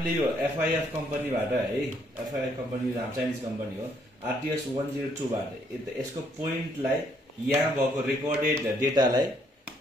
हामीले यो एफआइएफ कम्पनीबाट है एफआइएफ कम्पनी चाइनिज कम्पनी हो आरटिएस वान जिरो टूबाट यसको पोइन्टलाई यहाँ भएको रेकर्डेड डेटालाई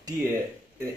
टी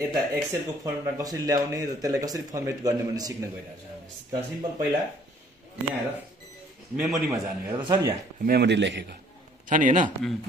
यता एक्सेलको फर्ममा कसरी ल्याउने र त्यसलाई कसरी फर्मेट गर्ने भन्ने सिक्न गइरहेको छ। त सिम्पल पहिला यहाँ हेर मेमोरीमा जाने हेर छ नि यहाँ मेमोरी लेखेको। छ नि होइन?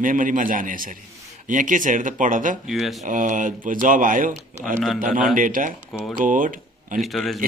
मेमोरीमा जाने यसरी। यहाँ के छ हेर त पढ त. अ, जब आयो non data code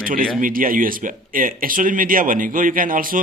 storage. Media USB storage media भनेको you can also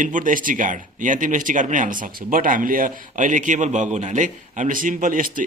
input the SD card यहाँ तिम्रो एसटी कार्ड पनि हाल्न सक्छौ. बट हामीले अ, अहिले केबल भएको हुनाले हामीले सिम्पल यस्तो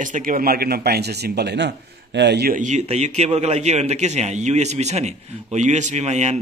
यस्तो केबल मार्केटमा पाइन्छ सिम्पल होइन? अ, यो यो- त यो केबलको लागि के गर्ने त के छ यहाँ? युएसबी छ नि? हो युएसबीमा यहाँ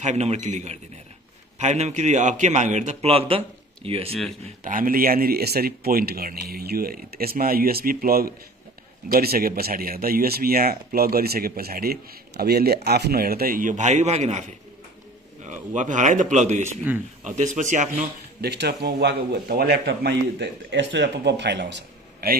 फाइभ नम्बर क्लिक गरिदिने र फाइभ नम्बर क्लिक अब के माग्यो अरे त प्लग द युएसबी. त हामीले यहाँनिर यसरी पोइन्ट गर्ने। यो यसमा युएसबी प्लग गरिसके पछाडि हेर त युएसबी यहाँ प्लग गरिसके पछाडि अब यसले आफ्नो हेर त यो भाग्यो भागेन आफै। वाफे हरायो नि त प्लग द युएसबी अब त्यसपछि आफ्नो डेस्कटपमा वा त वा ल्यापटपमा त- यस्तो पप फाइल आउँछ है?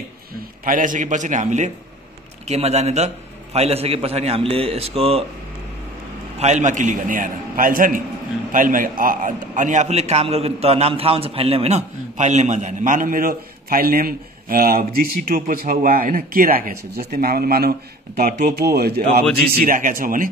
फाइल आइसकेपछि नि हामीले केमा जाने त फाइल आइसके पछाडि हामीले यसको फाइलमा क्लिक गर्ने यहाँ फाइल छ नि? फाइलमा अनि आफूले काम गरेको त नाम थाहा हुन्छ फाइल नेम होइन? फाइल नेममा जाने। मानौ मेरो फाइल नेम जिसी टोपो छ वा होइन के राखेको छ? जस्तै हामीले मानौ त टोपो जिसी। राखेको छ भने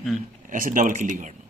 यसरी डबल क्लिक गर्नु।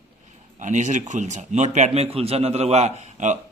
अनि यसरी खुल्छ। नोटप्याडमै खुल्छ नत्र वा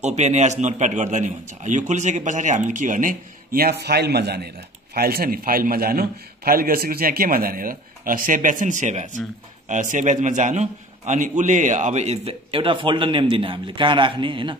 ओपेन एज नोटप्याड गर्दा नि हुन्छ। यो खुलिसके पछाडि हामीले के गर्ने? यहाँ फाइलमा जाने र फाइल छ नि? फाइलमा जानु। फाइल गरिसकेपछि यहाँ केमा जाने र सेभ एज छ नि? सेभ एज सेभ एजमा जानु। अनि उसले अब एउटा फोल्डर नेम दिने हामीले। कहाँ राख्ने? होइन?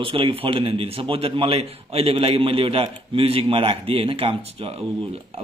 उसको लागि फोल्डर नेम दिने सपोज द्याट मलाई अहिलेको लागि मैले एउटा म्युजिकमा राखिदिएँ होइन काम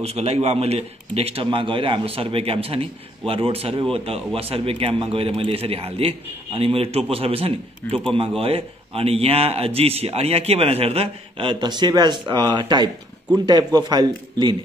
उसको लागि। वा मैले डेस्कटपमा गएर हाम्रो सर्वे क्याम्प छ नि वा रोड सर्वे वा त वा सर्वे क्याम्पमा गएर मैले यसरी हालिदिएँ। अनि मैले टोपो सर्वे छ नि टोपोमा गएँ। अनि यहाँ जिसी अनि यहाँ के भनेको छ त सेभ एज टाइप कुन टाइपको फाइल लिने?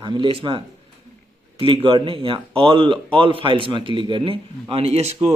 हामीले यसमा क्लिक गर्ने यहाँ अल अल फाइल्समा क्लिक गर्ने। अनि यसको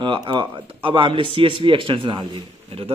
अब हामीले सिएसबी एक्सटेन्सन हालिदियो हेर त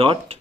डट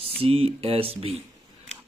सिएसबी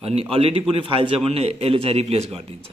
अनि अलरेडी कुनै फाइल छ भने यसले चाहिँ रिप्लेस गरिदिन्छ।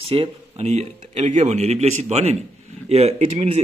सेभ। अनि यसले के भन्यो? रिप्लेस इट भन्यो नि। इट मिन्स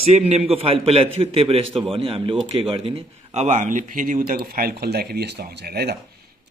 सेम नेमको फाइल पहिला थियो त्यही भएर यस्तो भन्यो। हामीले ओके गरिदिने। अब हामीले फेरि उताको फाइल खोल्दाखेरि यस्तो आउँछ हेर है त।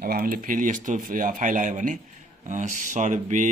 अब हामीले फेरि यस्तो फाइल आयो भने सर्वे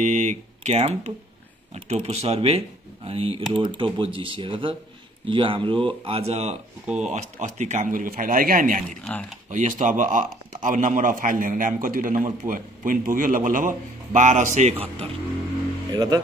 क्याम्प टोपो सर्वे अनि रोड टोपो जिसी हेर त। यो हाम्रो आजको अस्- अस्ति काम गरेको फाइल आयो क्या नि यहाँनिर यस्तो अब अब नम्बर अफ फाइल हेरेर हामी कतिवटा नम्बर पो- पोइन्ट पुग्यो लगभग लगभग बाह्र सय एकहत्तर हेर त।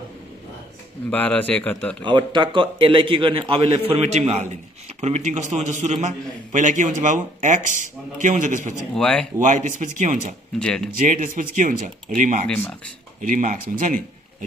बाह्र सय एकहत्तर अब टक्क यसलाई के गर्ने? अब यसलाई फर्मेटिङमा हालिदिने। फर्मेटिङ कस्तो हुन्छ सुरुमा? पहिला के हुन्छ बाबु? एक्स के हुन्छ त्यसपछि? वाइ वाइ त्यसपछि के हुन्छ? जेड जेड त्यसपछि के हुन्छ? रिमार्क्स रिमार्क्स रिमार्क्स हुन्छ नि?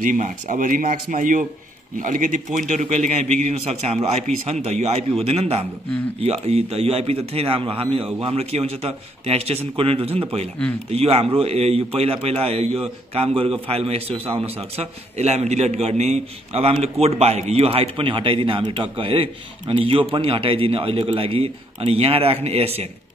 रिमार्क्स अब रिमार्क्समा यो अलिकति पोइन्टहरू कहिले काहीँ बिग्रिन सक्छ हाम्रो आइपी छ नि त यो आइपी हुँदैन नि त हाम्रो। यो यो आइपी त थिएन हाम्रो हामी हाम्रो के हुन्छ त त्यहाँ स्टेसन कोर्डिनेट हुन्छ नि त पहिला। त यो हाम्रो यो पहिला पहिला यो काम गरेको फाइलमा यस्तो यस्तो आउन सक्छ। यसलाई हामी डिलिट गर्ने। अब हामीले कोड बाहेक यो हाइट पनि हटाइदिने हामीले टक्क है। अनि यो पनि हटाइदिने अहिलेको लागि। अनि यहाँ राख्ने एसएन।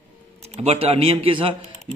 बट नियम के छ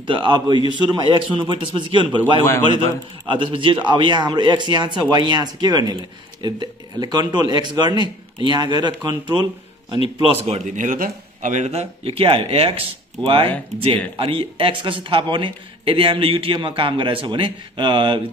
त अब यो सुरुमा एक्स हुनु पऱ्यो त्यसपछि के हुनु पऱ्यो वाइ हुनु पऱ्यो त त्यसपछि जेड अब यहाँ हाम्रो एक्स यहाँ छ वाइ यहाँ छ के गर्ने यसलाई कन्ट्रोल एक्स गर्ने यहाँ गएर कन्ट्रोल अनि प्लस गरिदिने हेर त अब हेर त यो के आयो एक्स वाइ जेड अनि एक्स कसरी थाहा पाउने यदि हामीले युटिएममा काम गराएको छ भने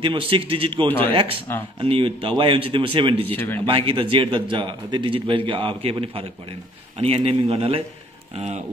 तिम्रो सिक्स डिजिटको हुन्छ एक्स। अनि वाइ हुन्छ तिम्रो सेभेन डिजिट बाँकी त जेड त ज- त्यो डिजिट भएर अब केही पनि फरक परेन अनि यहाँ नेमिङ गर्नलाई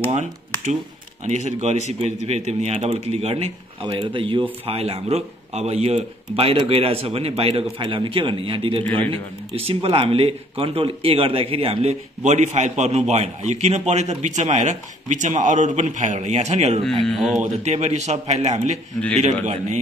वान टू अनि यसरी गरेपछि फेरि फेरि तिमीले यहाँ डबल क्लिक गर्ने। अब हेर त यो फाइल हाम्रो अब यो बाहिर गइरहेछ भने बाहिरको फाइल हामीले के गर्ने? यहाँ डिलिट गर्ने। यो सिम्पल हामीले कन्ट्रोल ए गर्दाखेरि हामीले बडी फाइल पर्नु भएन। यो किन पऱ्यो त बिचमा हेर बिचमा अरू अरू पनि फाइलहरू यहाँ छ नि अरू अरू फाइल हो त त्यही भएर यो सब फाइललाई हामीले डिलिट। गर्ने।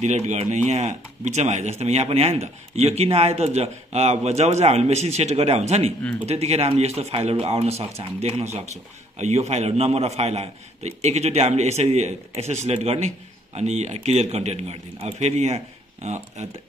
डिलिट गर्ने। यहाँ बिचमा आयो जस्तै यहाँ पनि आयो नि त। यो किन आयो त अब जब जब हामीले मेसिन सेट गरे हुन्छ नि त्यतिखेर हामीले यस्तो फाइलहरू आउन सक्छ हामी देख्न सक्छौँ। यो फाइलहरू नम्बर अफ फाइल आयो। त एकैचोटि हामीले यसरी यसरी सिलेक्ट गर्ने अनि क्लियर कन्टेन्ट गरिदिने। अब फेरि यहाँ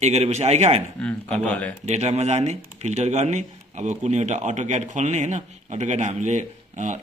ए गरेपछि आयो क्या आएन अब। डेटामा जाने फिल्टर गर्ने अब कुनै एउटा अटो क्याड खोल्ने होइन? अटो क्याड हामीले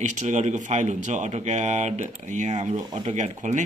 इन्स्टल गरेको फाइल हुन्छ अटो क्याड यहाँ हाम्रो अटो क्याड खोल्ने।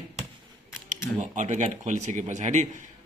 अब अटो क्याड खोलिसके पछाडि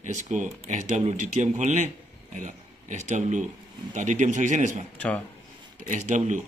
यसको एसडब्लु डिटिएम खोल्ने र एसडब्लु त डिटिएम छ कि छैन यसमा? छ। एसडब्लु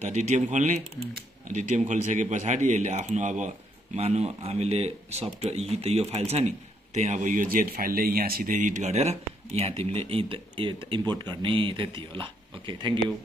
त डिटिएम खोल्ने। डिटिएम खोलिसके पछाडि यसले आफ्नो अब मानौ हामीले त यो फाइल छ नि त्यही अब यो जेड फाइलले यहाँ सिधै रिड गरेर यहाँ तिमीले इम्पोर्ट गर्ने त्यति हो ल ओके थ्याङ्क यू